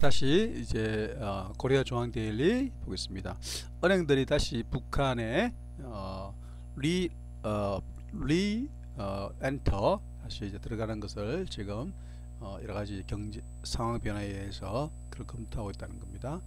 다시 이제 어, 코리아 중앙 데일리 보겠습니다. 은행들이 다시 북한에 어, re, 어, re 어, 엔터 다시 이제 들어가는 것을 지금 어, 여러 가지 경제 상황 변화에 의해서 그걸 검토하고 있다는 겁니다.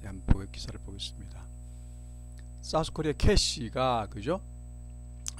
네, 한번 보겠, 기사를 보겠습니다. South Korea cash가 그죠?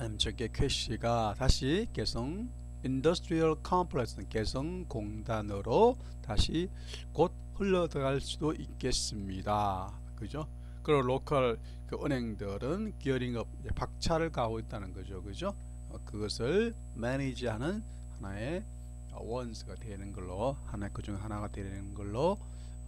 음, 저게 cash가 다시 개성 industrial complex 개성 공단으로 다시 곧 흘러들어갈 수도 있겠습니다. 그죠? 그리고 local 그 은행들은 gearing up 박차를 가고 있다는 거죠. 그죠? 어, 그것을 manage하는 하나의 once가 되는 걸로 하나 그중 하나가 되는 걸로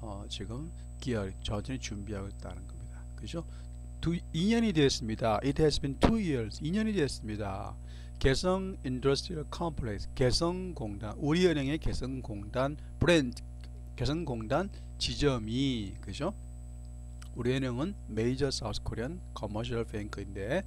어, 지금 기어 저전히 준비하고 있다는 겁니다. 그죠? 두, 2년이 되었습니다. It has been two years. 2년이 되었습니다. 개성 industrial complex 개성공단 우리은행의 개성공단 branch 개성공단 지점이 그죠? 우리 은행은 major South Korean commercial bank인데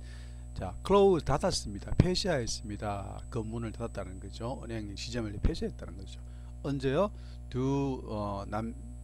자 close 닫았습니다. 폐쇄하였습니다. 그 문을 닫았다는 거죠. 은행 지점을 폐쇄했다는 거죠. 언제요? 두남 어,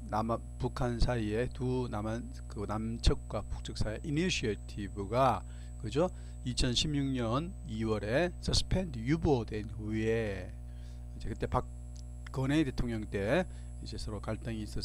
남아 북한 사이에 두 남한 그 남측과 북측 사이 initiative가 그죠? 2016년 2월에 suspend 유보된 후에 이제 그때 박근혜 대통령 때 이제 서로 갈등이 이제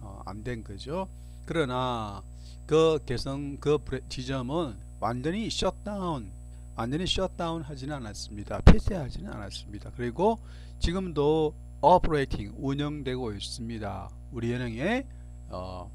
어, 안된 거죠. 그러나 그 개성 그 지점은 완전히 shut down 완전히 shut down 하지는 않았습니다. 폐쇄하지는 않았습니다. 그리고 지금도 operating 운영되고 있습니다. 우리 은행의 어,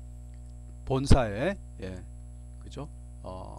본사에 예, 그죠? 어,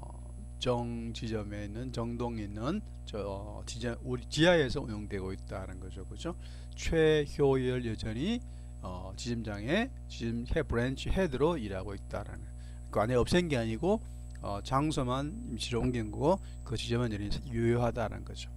정 지점에 있는 정동에 있는 저 지점 우리 지하에서 운영되고 있다는 거죠, 그죠? 최효열 여전히 어, 지점장의 지점 해 브랜치 헤드로 일하고 있다라는 그 안에 없앤 게 아니고 어, 장소만 임시로 옮긴 거고 그 지점은 유효하다는 거죠.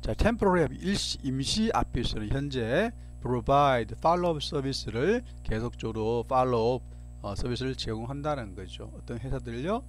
자, temporary 일시, 임시 앞비서는 현재 provide follow-up 서비스를 계속적으로 follow-up 어, 서비스를 제공한다는 거죠. 어떤 회사들요?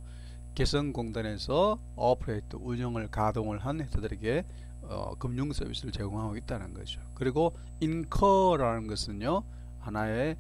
개성공단에서 operate 운영을 가동을 한 회사들에게 어, 금융 서비스를 제공하고 있다는 거죠. 그리고 incur라는 것은요 하나의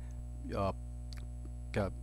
어, 그러니까,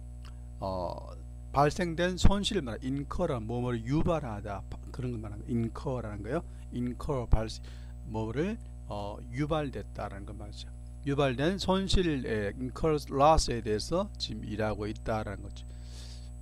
어, 발생된 손실을 말하 incur라 뭐뭐를 유발하다 그런 걸 말하는 incur라는 거요. 인커 발생 뭐를 어, 유발됐다라는 거 말이죠. 유발된 손실의 인커 로스에 대해서 지금 일하고 있다라는 거죠.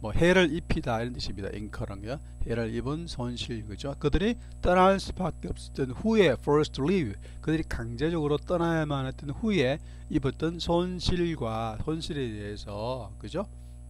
뭐 해를 입히다 이런 뜻입니다. 인커랑요. 해를 입은 손실 그죠. 그들이 떠날 수밖에 없었던 후에 first leave 그들이 강제적으로 떠나야만 했던 후에 입었던 손실과 손실에 대해서 그죠.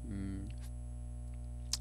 음,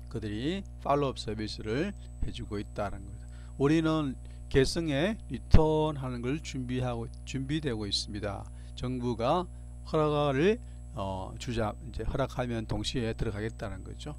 그들이 팔로업 서비스를 해주고 있다는 거죠. 우리는 개성에 리턴하는 걸 준비하고 준비되고 있습니다. 정부가 허락을 어, 주자 이제 허락하면 동시에 들어가겠다는 거죠.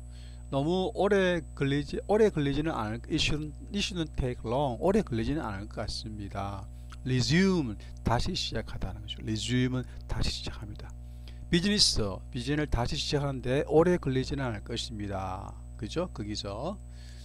너무 오래 걸리지 오래 걸리지는 않을 이슈는 이슈는 take long 오래 걸리지는 않을 것 같습니다. resume 다시 시작하다는 거죠. resume은 다시 시작합니다. 비즈니스 비즈니스를 다시 시작하는데 오래 걸리지는 않을 것입니다. 그죠? 거기서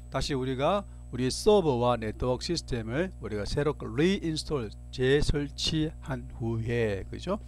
다시 우리가 우리의 서버와 네트워크 시스템을 우리가 새롭게 reinstall 재설치한 후에 그죠?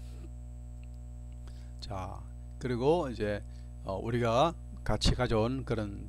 자 그리고 이제 어, 우리가 같이 가져온 그런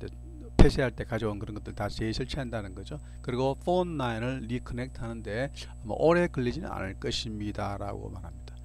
폐쇄할 때 가져온 그런 것들 다 재설치한다는 거죠. 그리고 phone line을 reconnect 하는데 오래 걸리지는 않을 것입니다. 라고 말합니다.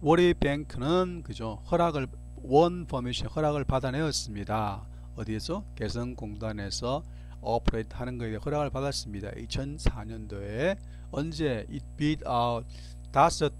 우리뱅크는 그죠. 허락을 won permission 허락을 받아내었습니다. 어디에서? 개성공단에서 operate 하는 것에 허락을 받았습니다. 2004년도에 언제 it beat out 다섯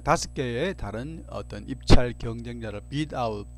다섯 개의 다른 어떤 입찰 경쟁자를 out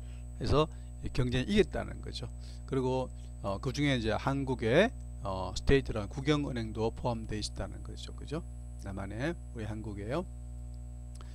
해서 경쟁에 이겼다는 거죠. 그리고 어, 그 중에 이제 한국의 어, state라는 국영은행도 포함되어 있다는 거죠. 그죠? 남한의 우리 한국에요.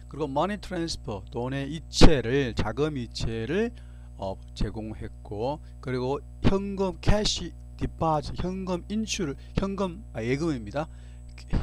그리고 money transfer 돈의 이체를 자금 이체를 어, 제공했고 그리고 현금 cash deposit 현금 인출 현금 아, 예금입니다.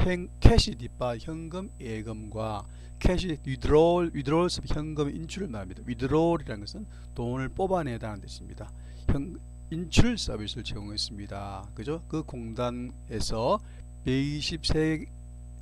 행, cash deposit 현금 예금과 cash withdrawal withdrawal 현금 인출을 말합니다. withdrawal이라는 것은 돈을 뽑아내다는 뜻입니다. 현, 인출 서비스를 제공했습니다. 그죠? 그 공단에서 123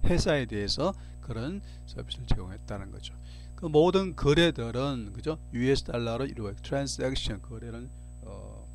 회사에 대해서 그런 서비스를 제공했다는 거죠. 그 모든 거래들은 그죠? US 달러로 이루어 트랜잭션 거래는 어,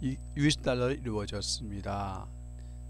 이 US 달러로 이루어졌습니다.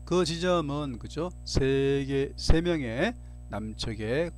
그 지점은 그죠? 세 개 세 명의 남측의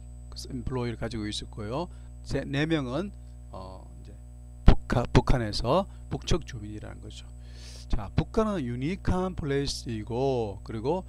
인플로이를 가지고 있었고요. 세, 네 명은 어, 이제 북한, 북한에서 북측 주민이라는 거죠. 자, 북한은 unique한 place이고 그리고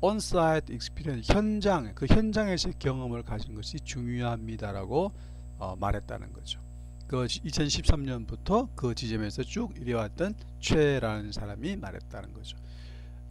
on-site experience 현장 그 현장에서 경험을 가진 것이 중요합니다라고 어, 말했다는 거죠. 그 2013년부터 그 지점에서 쭉 이래왔던 최라는 사람이 말했다는 거죠.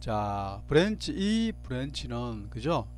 자, branch 이 branch는 그죠?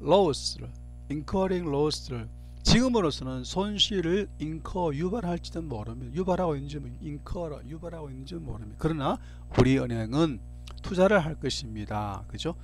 loss를 incurring loss를 지금으로서는 손실을 incur 유발할지도 모릅니다. 유발하고 있는지 incur라 유발하고 있는지 모릅니다. 그러나 우리 은행은 투자를 할 것입니다. 그죠?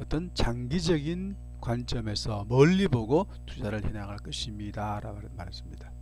어떤 장기적인 관점에서 멀리 보고 투자를 해나갈 것입니다. 라고 말했습니다.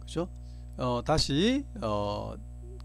그죠? 어, 다시 어,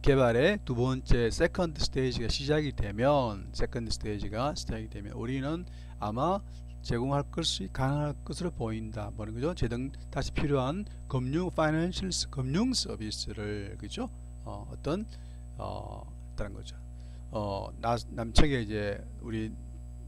개발의 두 번째 second stage가 시작이 되면 second stage가 시작이 되면 우리는 아마 제공할 것이 가능할 것으로 보인다. 뭐는 거죠? 제등 다시 필요한 금융 파이낸셜 금융 서비스를 그죠? 어, 어떤 어, 다른 거죠. 어, 나, 남측에 이제 우리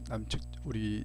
남측 우리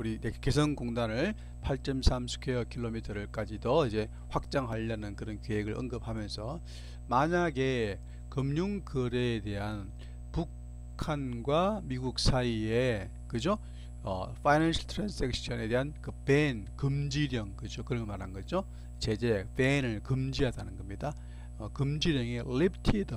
우리 개성공단을 8.3 스퀘어 킬로미터를까지도 이제 확장하려는 그런 계획을 언급하면서 만약에 금융 거래에 대한 북한과 미국 사이에 그죠? 어, 파이낸셜 트랜잭션에 대한 그 밴, 금지령 그죠? 그런 걸 말한 거죠. 제재, 밴을 금지하다는 겁니다. 어, 금지령이 lifted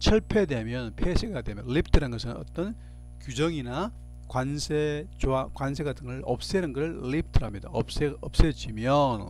철폐되면 폐쇄가 되면 lift라는 것은 어떤 규정이나 관세 조합 관세 같은 걸 없애는 걸 lift랍니다. 없애 없애지면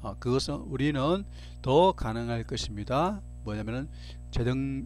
어, 그것은 우리는 더 가능할 것입니다. 뭐냐면은 재정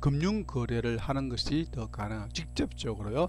금융 거래를 하는 것이 더 가능 직접적으로요.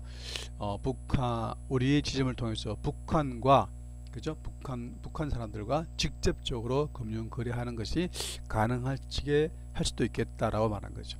어, 북한 우리의 지점을 통해서 북한과 그죠? 북한 북한 사람들과 직접적으로 금융 거래하는 것이 가능할지게 할 수도 있겠다라고 말한 거죠.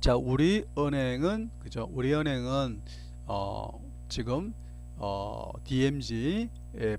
자, 우리 은행은 그죠? 우리 은행은 어, 지금 어, DMZ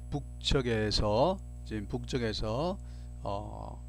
북측에서 지금 북측에서 어,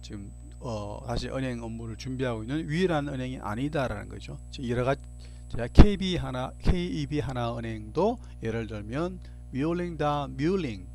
지금 어, 다시 은행 업무를 준비하고 있는 유일한 은행이 아니다라는 거죠. 여러 가지 제가 KB 하나, KEB 하나 은행도 예를 들면 뮤링다 뮤링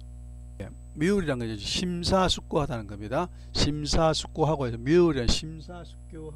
예, 뮤이란 것이 심사숙고하다는 겁니다. 심사숙고하고 해서 뮤이란 심사숙고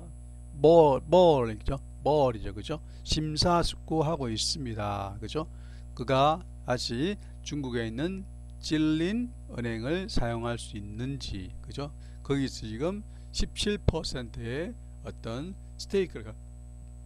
뭘, 뭘이죠? 뭘이죠, 그죠? 심사숙고하고 있습니다, 그죠? 그가 다시 중국에 있는 찔린 은행을 사용할 수 있는지, 그죠? 거기서 지금 17%의 어떤 스테이크를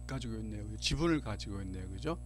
가 지고 있네요. 지분을 가지고 있네요. 그죠?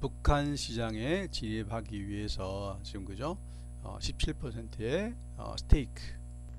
북한 시장에 진입하기 위해서 지금 그죠? 어, 17%의 어, 스테이크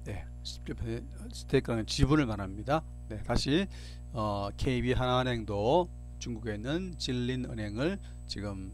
네, 17% 스테이크라는 지분을 말합니다. 네, 다시 어, KB 하나은행도 중국에 있는 진린은행을 지금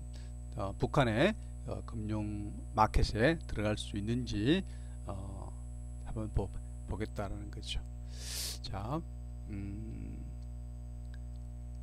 어, 북한의 어, 금융 마켓에 들어갈 수 있는지 어, 한번 보, 보겠다라는 거죠. 자, 음,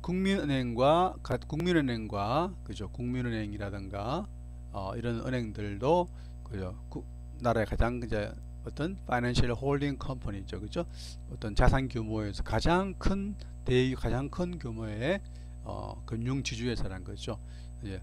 국민은행과 국민은행과 그죠 국민은행이라든가 어, 이런 은행들도 그죠 구, 나라의 가장 이제 어떤 financial holding company죠. 그죠? 어떤 자산 규모에서 가장 큰 대의 가장 큰 규모의 어, 금융 지주회사란 거죠. 이제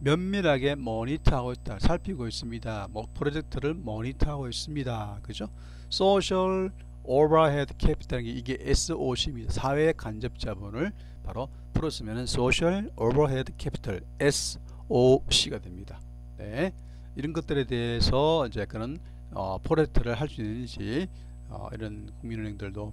면밀하게 monitor하고 있다 살피고 있습니다. 뭐 프로젝트를 monitor하고 있습니다. 그죠? social overhead capital 이게 SOC입니다. 사회 간접 자본을 바로 풀었으면 social overhead capital SOC가 됩니다. 네. 이런 것들에 대해서 이제 그런 어, 포레트를 할 수 있는지 어, 이런 국민은행들도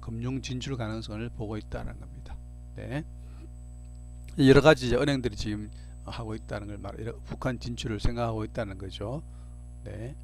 금융 진출 가능성을 보고 있다는 겁니다. 네. 여러 가지 은행들이 지금 하고 있다는 걸 말, 북한 진출을 생각하고 있다는 거죠. 네.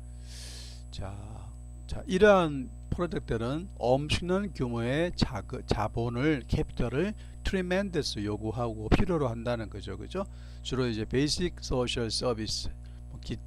자, 자 이러한 프로젝트는 엄청난 규모의 자, 자본을 capital을 tremendous 요구하고 필요로 한다는 거죠. 그죠? 주로 이제 basic social service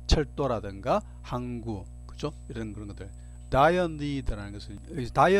철도라든가 항구 그죠 이런 그런 것들 need라는 것은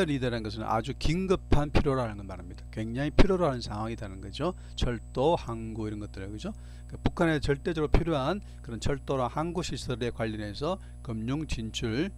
need라는 것은 아주 긴급한 필요라는 걸 말합니다. 굉장히 필요로 하는 상황이라는 거죠. 철도, 항구 이런 것들 그죠? 그러니까 북한에 절대적으로 필요한 그런 철도나 항구 시설에 관련해서 금융 진출